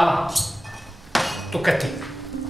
Avanti. Tocca a te.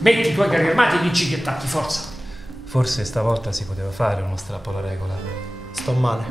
Metti i tuoi carri armati e dici che attacchi, forza. Forse stavolta si poteva fare uno strappo alla regola. Sto male.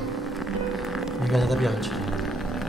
Mi viene da piangere.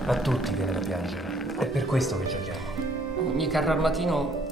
A tutti viene da piangere. È per questo che giochiamo. Ogni carro armatino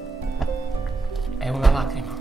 è una lacrima.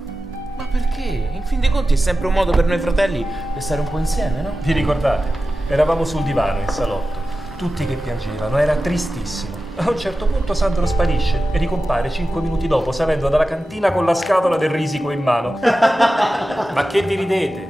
Ma perché? In fin dei conti è sempre un modo per noi fratelli per stare un po' insieme, no? Vi ricordate? Eravamo sul divano in salotto. Tutti che piangevano, era tristissimo. A un certo punto Sandro sparisce e ricompare cinque minuti dopo salendo dalla cantina con la scatola del risico in mano. Ma che vi ridete?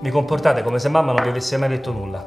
Vi comportate come se mamma non vi avesse mai detto nulla.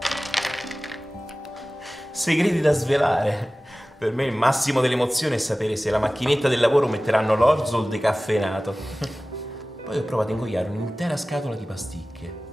Segreti da svelare. Per me il massimo dell'emozione è sapere se alla macchinetta del lavoro metteranno l'orzo o il decaffeinato. Poi ho provato a ingoiare un'intera scatola di pasticche.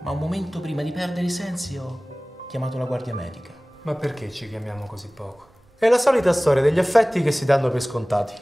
Ma un momento prima di perdere i sensi ho chiamato la guardia medica. Ma perché ci chiamiamo così poco? È la solita storia degli affetti che si danno per scontati.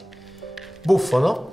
Buffo, no?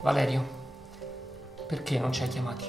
Valerio, perché non ci hai chiamati?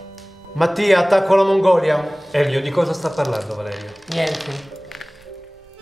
Mattia, attacco alla Mongolia. Elio, di cosa sta parlando Valerio? Niente.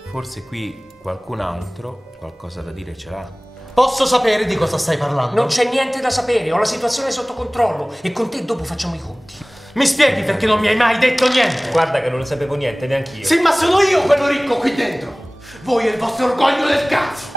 Forse qui qualcun altro qualcosa da dire ce l'ha. Posso sapere di cosa stai parlando? Non c'è niente da sapere, ho la situazione sotto controllo e con te dopo facciamo i conti. Mi spieghi perché non mi hai mai detto niente? Guarda che non sapevo niente, neanch'io. Sì, ma sono io quello ricco qui dentro. Voi e il vostro orgoglio del cazzo.